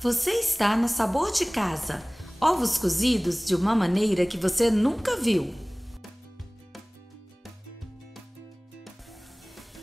Você está no Sabor de Casa, ovos cozidos de uma maneira que você nunca viu.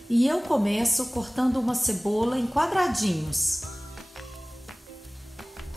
E eu começo cortando uma cebola em quadradinhos.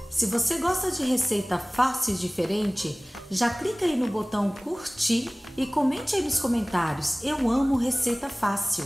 Se você gosta de receita fácil e diferente, já clica aí no botão curtir e comente aí nos comentários. Eu amo receita fácil.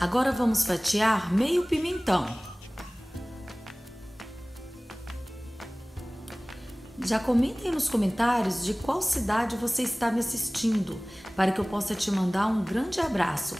Agora vamos fatiar meio pimentão. Já comentem nos comentários de qual cidade você está me assistindo, para que eu possa te mandar um grande abraço.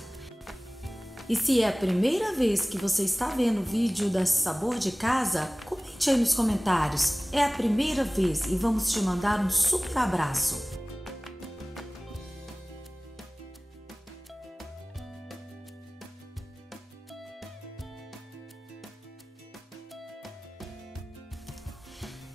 E se é a primeira vez que você está vendo o vídeo da Sabor de Casa, comente aí nos comentários. É a primeira vez e vamos te mandar um super abraço.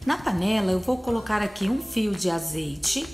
Na panela eu vou colocar aqui um fio de azeite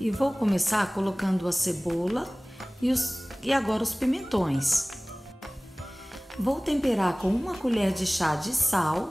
e vou começar colocando a cebola e, os, e agora os pimentões. Vou temperar com uma colher de chá de sal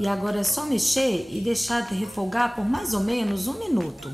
e agora é só mexer e deixar de refogar por mais ou menos um minuto.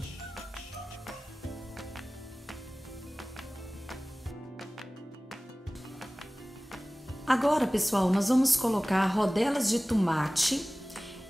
Agora, pessoal, nós vamos colocar rodelas de tomate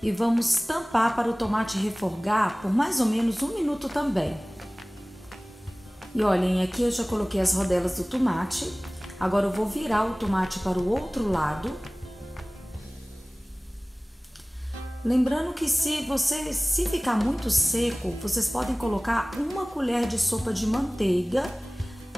e vamos tampar para o tomate refogar por mais ou menos um minuto também. E olhem, aqui eu já coloquei as rodelas do tomate. Agora eu vou virar o tomate para o outro lado. Lembrando que se você se ficar muito seco, vocês podem colocar uma colher de sopa de manteiga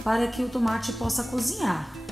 para que o tomate possa cozinhar.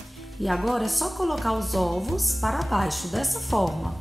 E agora é só colocar os ovos para baixo, dessa forma.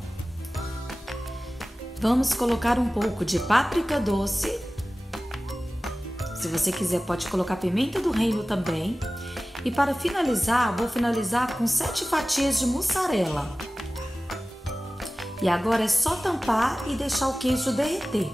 Vamos colocar um pouco de páprica doce. Se você quiser, pode colocar pimenta do reino também. E para finalizar, vou finalizar com sete fatias de mussarela. E agora é só tampar e deixar o queijo derreter.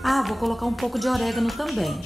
Ah, vou colocar um pouco de orégano também.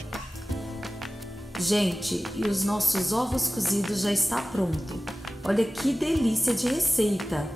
Gente, e os nossos ovos cozidos já está pronto. Olha que delícia de receita!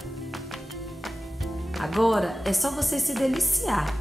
Agora é só você se deliciar.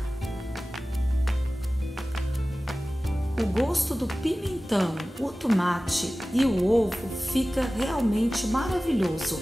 O gosto do pimentão, o tomate e o ovo fica realmente maravilhoso.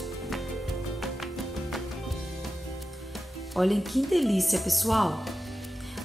Olhem que delícia, pessoal!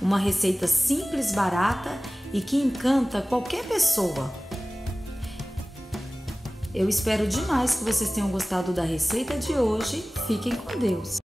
Uma receita simples, barata e que encanta qualquer pessoa. Eu espero demais que vocês tenham gostado da receita de hoje. Fiquem com Deus!